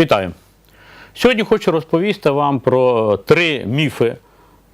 Вітаю! Сьогодні хочу розповісти вам про три міфи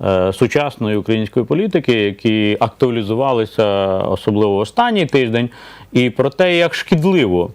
е, сучасної української політики, які актуалізувалися особливо останній тиждень, і про те, як шкідливо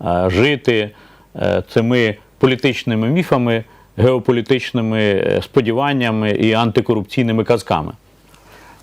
е, жити е, цими політичними міфами, геополітичними е, сподіваннями і антикорупційними казками.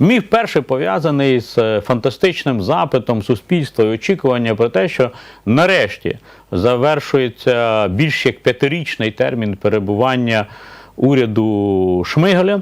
Міф перший пов'язаний з е, фантастичним запитом суспільства і очікування про те, що нарешті завершується більш як п'ятирічний термін перебування уряду Шмигаля.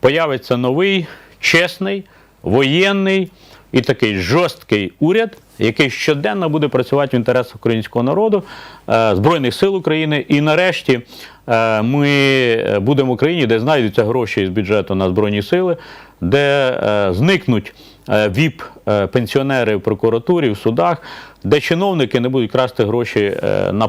Появиться новий, чесний, воєнний і такий жорсткий уряд, який щоденно буде працювати в інтересах українського народу, е, Збройних сил України. І нарешті е, ми будемо в країні, де знайдуться гроші з бюджету на Збройні сили, де е, зникнуть е, ВІП-пенсіонери в прокуратурі, в судах, де чиновники не будуть красти гроші е, на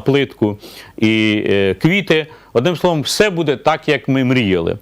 плитку і е, квіти. Одним словом, все буде так, як ми мріяли.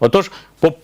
Отож,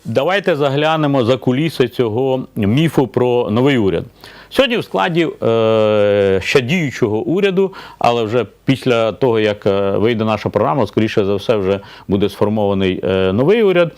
давайте заглянемо за куліси цього міфу про новий уряд. Сьогодні в складі е, ще діючого уряду, але вже після того, як е, вийде наша програма, скоріше за все, вже буде сформований е, новий уряд.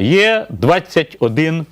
Є 21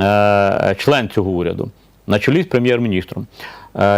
е, член цього уряду на чолі з прем'єр-міністром.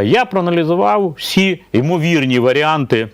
Я проаналізував всі ймовірні варіанти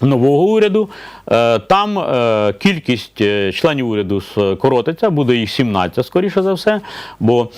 нового уряду. Е, Там е, кількість е, членів уряду скоротиться, буде їх 17, скоріше за все, бо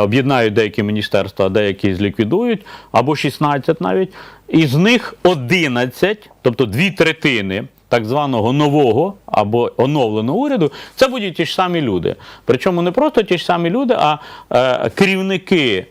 об'єднають деякі міністерства, деякі зліквідують, або 16 навіть. Із них 11, тобто дві третини. Так званого нового або оновленого уряду, це будуть ті ж самі люди. Причому не просто ті ж самі люди, а е, керівники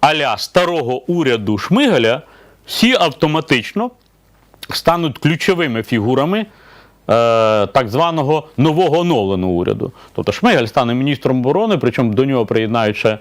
аля старого уряду Шмигаля всі автоматично стануть ключовими фігурами е, так званого нового оновленого уряду. Тобто Шмигаль стане міністром оборони, причому до нього приєднають ще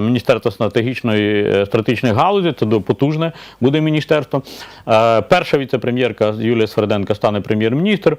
Міністерство стратегічної е, стратегічних галузі, це потужне буде міністерство. Е, перша віце-прем'єрка Юлія Сверденко стане прем'єр-міністр,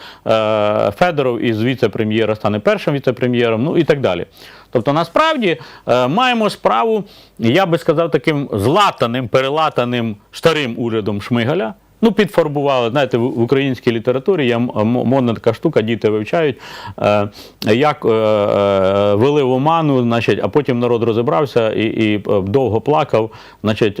Федоров із віце-прем'єра стане першим віце-прем'єром, ну і так далі. Тобто, насправді маємо справу, я би сказав, таким златаним, перелатаним старим урядом Шмигаля. Ну, підфарбували, знаєте, в українській літературі є модна така штука, діти вивчають, е, як е, е, вели в оману, значить, а потім народ розібрався і, і довго плакав. Значить,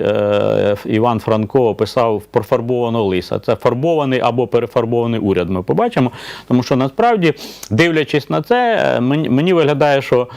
Іван Франко описав профарбованого лиса. Це фарбований або перефарбований уряд. Ми побачимо. Тому що насправді, дивлячись на це, мені, виглядає, що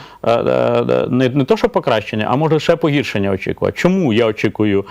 не, не то, що покращення, а може ще погіршення очікувати. Чому я очікую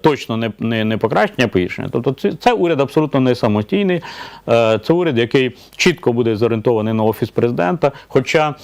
точно не, не, не покращення, а погіршення? Тобто це, це уряд абсолютно не самостійний. Е, Це уряд, який чітко буде зорієнтований на офіс президента. Хоча е,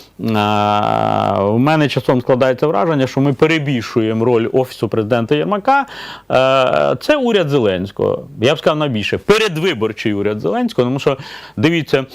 в мене часом складається враження, що ми перебільшуємо роль офісу президента Єрмака. Е, Це уряд Зеленського. Я б сказав найбільше передвиборчий уряд Зеленського, тому що дивіться.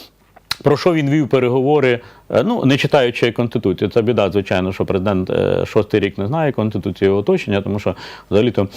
Про що він вів переговори, ну не читаючи конституцію. Це біда, звичайно, що президент е, шостий рік не знає конституції його оточення, тому що взагалі-то е,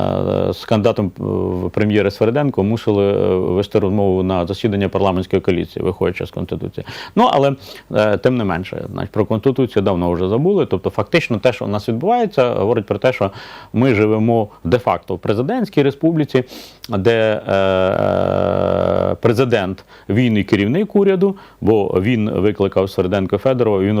з кандидатом в прем'єри Сверденко мусили е, вести розмову на засідання парламентської коаліції, виходячи з конституції. Ну але е, тим не менше, значить, про конституцію давно вже забули. Тобто, фактично, те, що у нас відбувається, говорить про те, що ми живемо де-факто в президентській республіці, де е, президент він керівник уряду, бо він викликав Сверденко Федорова, він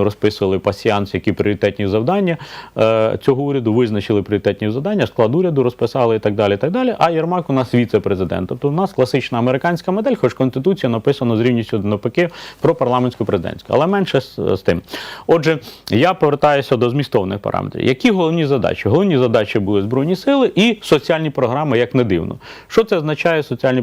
розписували пасіанс, які пріоритетні завдання е, цього уряду, визначили пріоритетні завдання, склад уряду розписали і так далі. так далі. А Єрмак у нас віце-президент. Тобто у нас класична американська модель, хоч конституція написано з рівністю навпаки про парламентську президентську, але менше з, з тим. Отже, я повертаюся до змістовних параметрів. Які головні задачі? Головні задачі були збройні сили і соціальні програми, як не дивно. Що це означає соціальні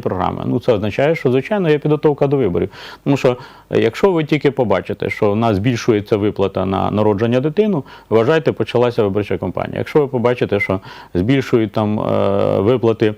програми? Ну це означає, що звичайно є підготовка до виборів. Тому що е, якщо ви тільки побачите, що в нас збільшується виплата на народження дитину, вважайте, почалася виборча кампанія. Якщо ви побачите, що збільшують там е, виплати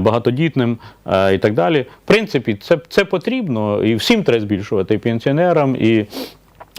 багатодітним е, і так далі, в принципі, це, це потрібно і всім треба збільшувати, і пенсіонерам, і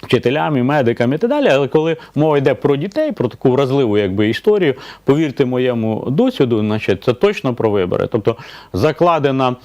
Вчителям і медикам і так далі, але коли мова йде про дітей, про таку вразливу якби, історію, повірте моєму досвіду, значить, це точно про вибори. Тобто закладена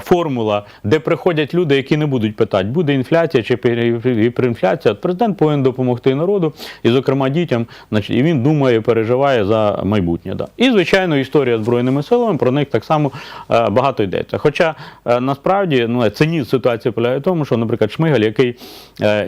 формула, де приходять люди, які не будуть питати, буде інфляція чи пері- гіперінфляція. Президент повинен допомогти народу, і, зокрема, дітям, значить, і він думає, переживає за майбутнє. Да. І, звичайно, історія Збройними силами про них так само е, багато йдеться. Хоча е, насправді ну, цинізм ситуації полягає в тому, що, наприклад, Шмигаль, який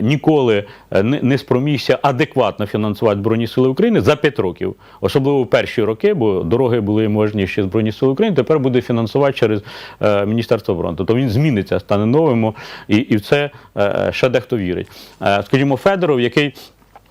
ніколи е, не, спромігся адекватно фінансувати Збройні Сили України за 5 років, особливо в перші роки, бо дороги були можні ще Збройні Сили України, тепер буде фінансувати через е, Міністерство оборони. Тобто він зміниться, стане новим, і, в це е, ще дехто вірить. Е, скажімо, Федоров, який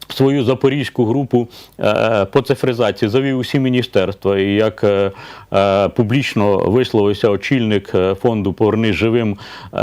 свою запорізьку групу е, по цифризації завів усі міністерства. І як е, е, публічно висловився очільник фонду Повернись живим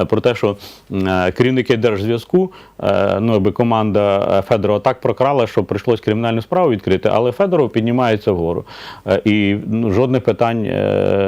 про те, що керівники держзв'язку, ну якби команда Федорова так прокрала, що прийшлось кримінальну справу відкрити, але Федоров піднімається вгору. І ну, жодних питань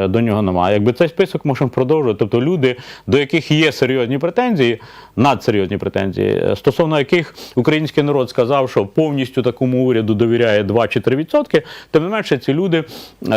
до нього немає. Якби цей список можемо продовжувати. Тобто люди, до яких є серйозні претензії, надсерйозні претензії, стосовно яких український народ сказав, що повністю такому уряду довіряє 2 чи 3%, тим не менше ці люди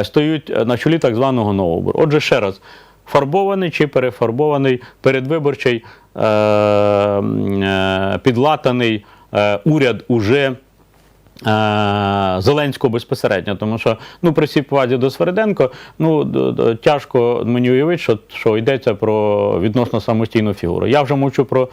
стоять стають е, на чолі так званого новобору. Отже, ще раз. Фарбований чи перефарбований передвиборчий е, е, підлатаний е, уряд уже е, Зеленського безпосередньо, тому що ну при всій повазі до Свериденко, ну тяжко мені уявити, що, що йдеться про відносно самостійну фігуру. Я вже мовчу про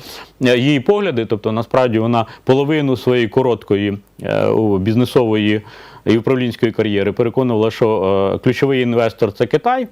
е, її погляди, тобто насправді вона половину своєї короткої е, бізнесової і управлінської кар'єри переконувала, що е, ключовий інвестор це Китай.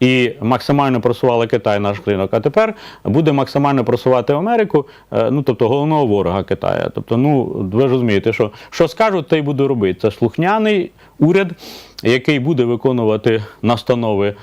І максимально просували Китай наш ринок, а тепер буде максимально просувати Америку, е, ну тобто головного ворога Китаю. Тобто, ну ви ж розумієте, що що скажуть, те й буду робити. Це слухняний уряд, який буде виконувати настанови е,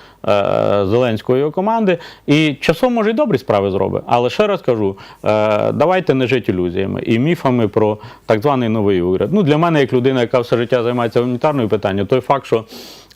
Зеленської його команди. І часом може й добрі справи зробить. Але ще раз кажу: е, давайте не жити ілюзіями і міфами про так званий новий уряд. Ну для мене, як людина, яка все життя займається гуманітарною питанням, той факт, що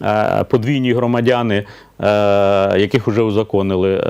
е, подвійні громадяни, яких вже узаконили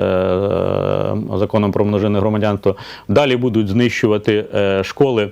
законом про множинне громадянство, далі будуть знищувати школи.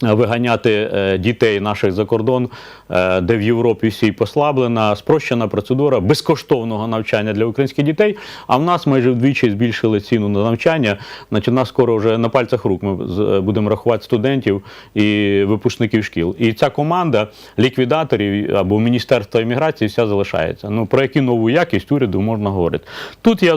Виганяти е, дітей наших за кордон, е, де в Європі всі послаблена, спрощена процедура безкоштовного навчання для українських дітей. А в нас майже вдвічі збільшили ціну на навчання. Значить, у нас скоро вже на пальцях рук ми будемо рахувати студентів і випускників шкіл. І ця команда ліквідаторів або Міністерства імміграції вся залишається. Ну про яку нову якість уряду можна говорити? Тут я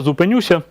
зупинюся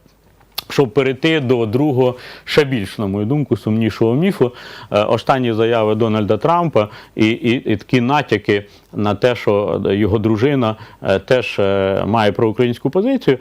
щоб перейти до другого, ще більш, на мою думку, сумнішого міфу. Е, Останні заяви Дональда Трампа і, і, і такі натяки на те, що його дружина е, теж е, має проукраїнську позицію,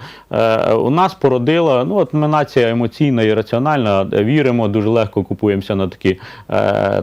у нас породила, ну от ми нація емоційна і раціональна, віримо, дуже легко купуємося на такі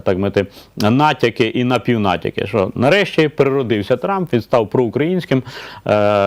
так мати, натяки і напівнатяки. Що нарешті переродився Трамп, він став проукраїнським.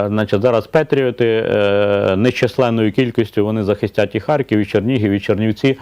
Значить, зараз Петріоти нечисленною кількістю вони захистять і Харків, і Чернігів, і Чернівці,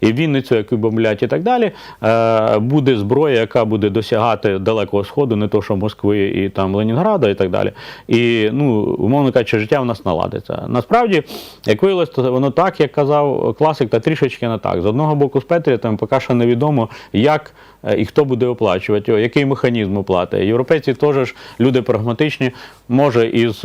і Вінницю, яку бомблять, і так далі. Е, буде зброя, яка буде досягати далекого сходу, не то що Москви і там Ленінграда, і так далі. І ну, умовно кажучи, життя в нас наладиться. Насправді, як виявилось, воно так, як казав класик, та трішечки не так. З одного боку, з Петріотами поки що невідомо, як е, і хто буде оплачувати який механізм оплати. Європейці теж ж люди прагматичні, може із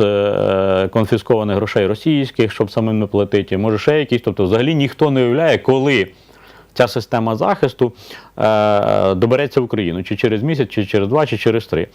е, конфіскованих грошей російських, щоб самим не платити, може ще якісь. Тобто, взагалі ніхто не уявляє, коли. Ця система захисту е, добереться в Україну чи через місяць, чи через два, чи через три.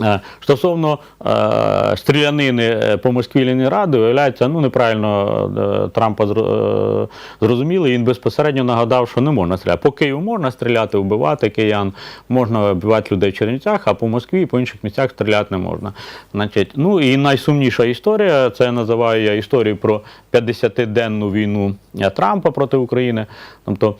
Е, Стосовно е, стрілянини е, по Москві Ленінграду, виявляється, ну неправильно е, Трампа зро- зрозуміли. Він безпосередньо нагадав, що не можна стріляти. По Києву можна стріляти, вбивати киян, можна вбивати людей в Чернівцях, а по Москві і по інших місцях стріляти не можна. Значить, ну і найсумніша історія, це називаю я історію про 50-денну війну Трампа проти України. Тобто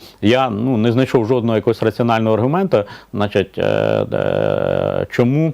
я ну, не знайшов жодного якогось раціонального аргументу, значить, е, е, чому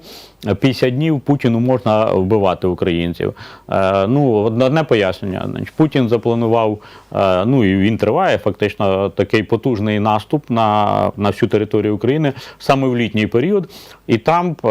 50 днів Путіну можна вбивати українців. Е, Ну, одне пояснення. Путін запланував, е, ну і він триває фактично такий потужний наступ на, на всю територію України саме в літній період. І Трамп е,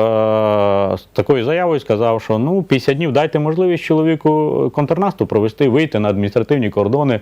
з такою заявою сказав, що ну 50 днів дайте можливість чоловіку контрнаступ провести, вийти на адміністративні кордони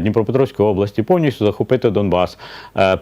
Дніпропетровської області, повністю захопити Донбас,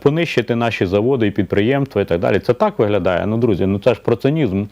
понищити наші заводи і підприємства і так далі. Це так виглядає. Ну, друзі, ну це ж про цинізм,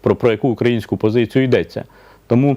про, про яку українську позицію йдеться. Тому е,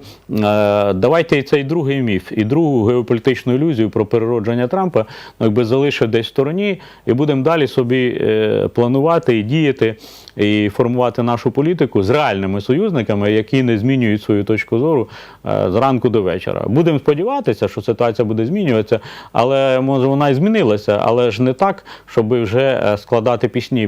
давайте цей другий міф, і другу геополітичну ілюзію про переродження Трампа ну, якби залишимо десь в стороні, і будемо далі собі е, планувати і діяти, і формувати нашу політику з реальними союзниками, які не змінюють свою точку зору з зранку до вечора. Будемо сподіватися, що ситуація буде змінюватися, але може вона і змінилася, але ж не так, щоб вже е, складати пісні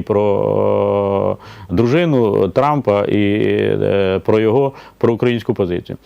про е, дружину Трампа і е, про його про українську позицію.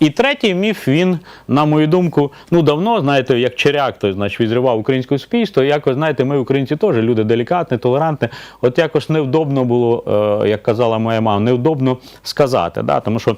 І третій міф, він, на мою думку, ну давно, знаєте, як черяк, той, значить, відривав українське суспільство. Якось, знаєте, ми, українці, теж люди делікатні, толерантні. От якось невдобно було, е, як казала моя мама, невдобно сказати. Да? Тому що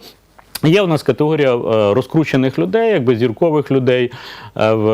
Є у нас категорія е, розкручених людей, якби зіркових людей е, в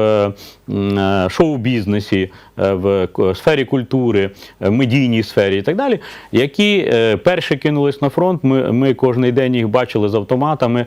е, шоу-бізнесі, в сфері культури, в медійній сфері і так далі, які перші кинулись на фронт. Ми, ми кожен день їх бачили з автоматами,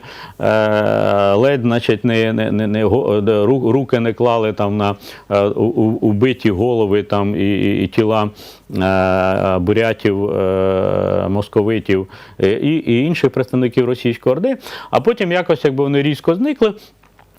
ледь, значить, не, не, не, руки не клали там на убиті голови там і, і, і тіла бурятів, е, московитів е, і інших представників російської орди. А потім якось якби вони різко зникли.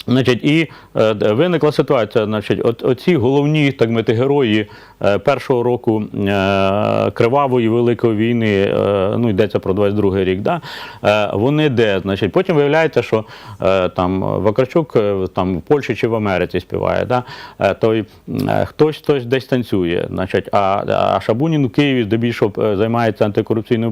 Значить, і е, виникла ситуація. Значить, от, оці головні так мити, герої е, першого року е, кривавої великої війни, е, ну йдеться про 22-й рік, да? е, вони де? Значить, потім виявляється, що е, там Вакарчук е, там в Польщі чи в Америці співає, да? е, той е, хтось хтось десь танцює, значить, а, а Шабунін в Києві здебільшого е, займається антикорупційною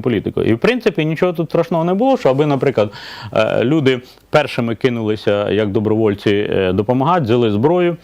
політикою. І в принципі нічого тут страшного не було, що аби, наприклад, е, люди першими кинулися як добровольці е, допомагати, взяли зброю.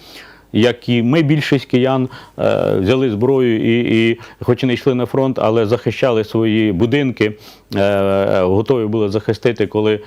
Як і ми, більшість киян, е, взяли зброю і, і, хоч і не йшли на фронт, але захищали свої будинки, е, готові були захистити, коли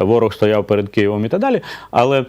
ворог стояв перед Києвом і так далі. Але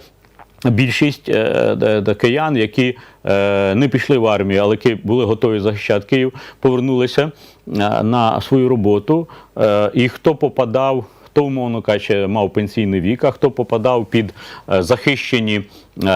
більшість киян, які не пішли в армію, але які були готові захищати Київ, повернулися на свою роботу. І хто попадав, хто, умовно кажучи, мав пенсійний вік, а хто попадав під е, захищені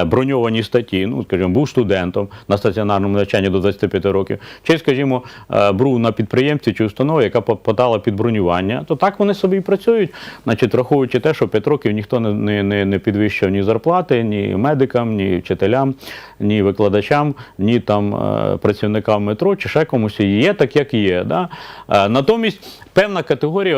броньовані статті, ну, скажімо, був студентом на стаціонарному навчанні до 25 років, чи, скажімо, е, був на підприємстві чи установі, яка попадала під бронювання, то так вони собі і працюють. Значить, рахуючи те, що 5 років ніхто не, не, не, підвищив ні зарплати, ні медикам, ні вчителям, ні викладачам, ні там е, працівникам метро, чи ще комусь є так, як є. Да? Е, Натомість певна категорія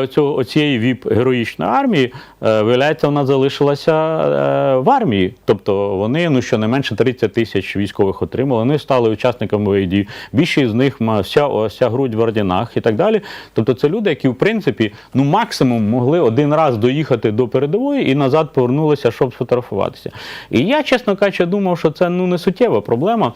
оцього, оцієї ВІП героїчної армії, е, виявляється, вона залишилася е, в армії. Тобто вони ну, щонайменше 30 тисяч військових отримали, вони стали учасниками бойових дій. Більшість з них вся, вся грудь в ордінах і так далі. Тобто це люди, які в принципі ну, максимум могли один раз доїхати до передової і назад повернулися, щоб сфотографуватися. І я, чесно кажучи, думав, що це ну, не суттєва проблема.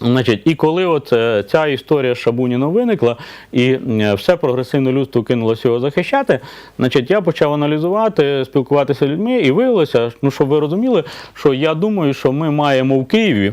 Значить, і коли от е, ця історія з Шабуніном виникла, і е, все прогресивне людство кинулося його захищати, значить, я почав аналізувати, спілкуватися з людьми, і виявилося, ну щоб ви розуміли, що я думаю, що ми маємо в Києві.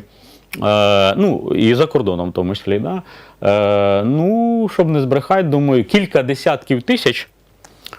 Е, ну, і за кордоном в тому числі, да? е, ну, щоб не збрехати, думаю, кілька десятків тисяч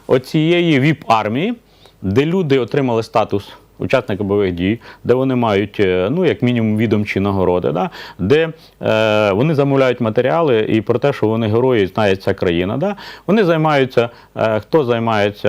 оцієї ВІП-армії, де люди отримали статус учасника бойових дій, де вони мають, е, ну, як мінімум, відомчі нагороди, да? де е, вони замовляють матеріали і про те, що вони герої, знає ця країна. Да? Вони займаються, е, хто займається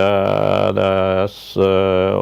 е, з, е,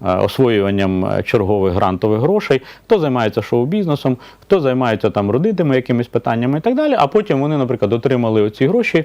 освоюванням чергових грантових грошей, хто займається шоу-бізнесом, хто займається там родитими якимись питаннями і так далі. А потім вони, наприклад, отримали оці гроші е,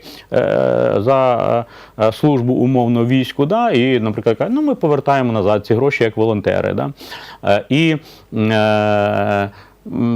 за е, службу умовно війську, да, і, наприклад, кажуть, ну ми повертаємо назад ці гроші як волонтери. Да. Е, і е,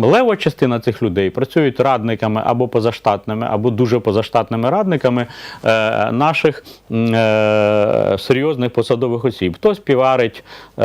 лева частина цих людей працюють радниками або позаштатними, або дуже позаштатними радниками е, наших е, серйозних посадових осіб. Хтось піарить е,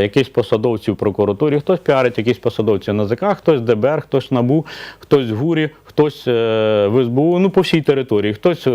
якихось посадовців в прокуратурі, хтось піарить якісь посадовців НАЗК, хтось ДБР, хтось НАБУ, хтось в ГУРі, хтось е, в СБУ, ну по всій території, хтось е,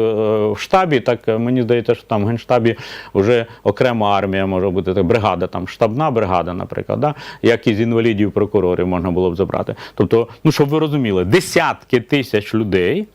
в штабі, так е, мені здається, що там в Генштабі вже окрема армія може бути, так, бригада, там штабна бригада, наприклад, да? як із інвалідів прокурорів можна було б забрати. Тобто, ну щоб ви розуміли, десятки тисяч людей,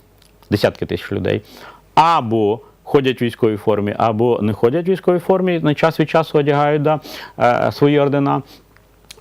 десятки тисяч людей, або ходять в військовій формі, або не ходять в військовій формі, на час від часу одягають да, е, свої ордена.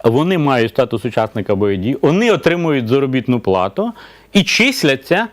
Вони мають статус учасника бойових дій, вони отримують заробітну плату і числяться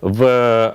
в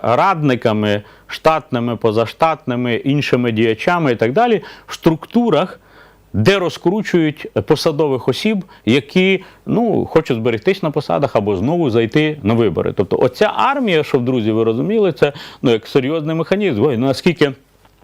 радниками, штатними, позаштатними, іншими діячами і так далі в структурах, де розкручують посадових осіб, які ну, хочуть зберегтись на посадах або знову зайти на вибори. Тобто, оця армія, щоб друзі, ви розуміли, це ну, як серйозний механізм. Ой, ну, наскільки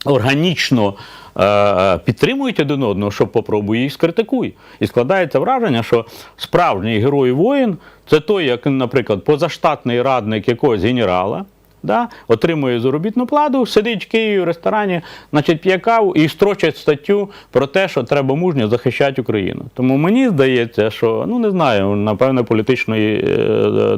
органічно е, підтримують один одного, що попробуй їх скритикуй. І складається враження, що справжній герой воїн це той, як, наприклад, позаштатний радник якогось генерала. Да, отримує заробітну плату, сидить в Києві в ресторані, значить, п'є каву і строчить статтю про те, що треба мужньо захищати Україну. Тому мені здається, що ну не знаю, напевно, політичної е,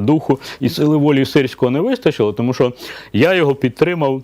духу і сили волі сирського не вистачило, тому що я його підтримав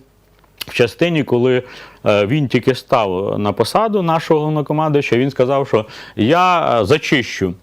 в частині, коли е, він тільки став на посаду нашого головнокомандуюча, він сказав, що я е, зачищу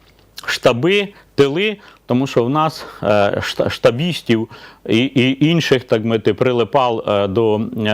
штаби, тили, тому що в нас е, штабістів і, інших, так мити, прилипал е, до е,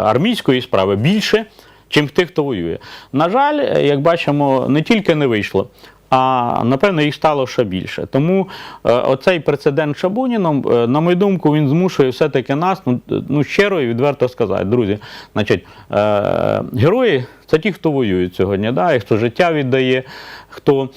армійської справи більше, чим тих, хто воює. На жаль, як бачимо, не тільки не вийшло. А напевно їх стало ще більше. Тому е, оцей прецедент з Шабуніном, е, на мою думку, він змушує все-таки нас, ну, ну щиро і відверто сказати, друзі, значить, е, герої це ті, хто воюють сьогодні, да, і хто життя віддає, хто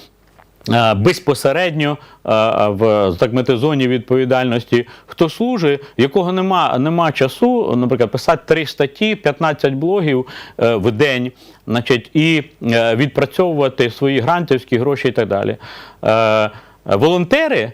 безпосередньо в так зоні відповідальності, хто служить, якого нема, нема часу, наприклад, писати три статті, 15 блогів е, в день, значить, і е, відпрацьовувати свої грантівські гроші і так далі. Е, Волонтери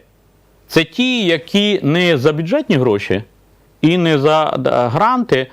це ті, які не за бюджетні гроші і не за гранти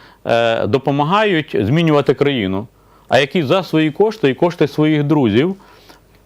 допомагають змінювати країну, а які за свої кошти і кошти своїх друзів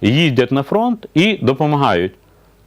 їздять на фронт і допомагають.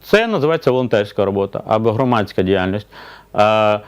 Це називається волонтерська робота або громадська діяльність.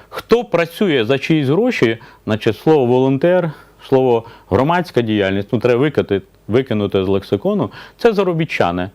Хто працює за чиїсь гроші, значить слово волонтер, слово громадська діяльність, ну треба викинути, викинути з лексикону, це заробітчани.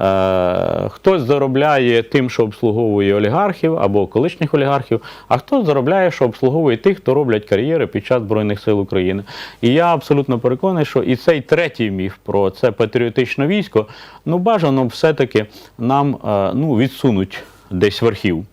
Е, Хтось заробляє тим, що обслуговує олігархів або колишніх олігархів, а хтось заробляє, що обслуговує тих, хто роблять кар'єри під час Збройних сил України. І я абсолютно переконаний, що і цей третій міф про це патріотичне військо, ну бажано все-таки нам е, ну, відсунуть десь в архів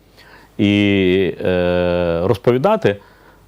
і е, розповідати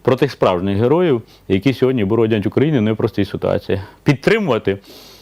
про тих справжніх героїв, які сьогодні боронять Україну в непростій ситуації. Підтримувати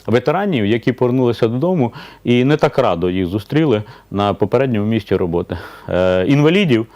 ветеранів, які повернулися додому і не так радо їх зустріли на попередньому місці роботи. Е, інвалідів,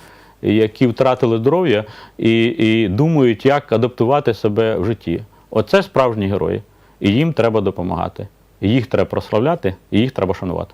які втратили здоров'я і, і думають, як адаптувати себе в житті. Оце справжні герої. І їм треба допомагати. Їх треба прославляти, і їх треба шанувати.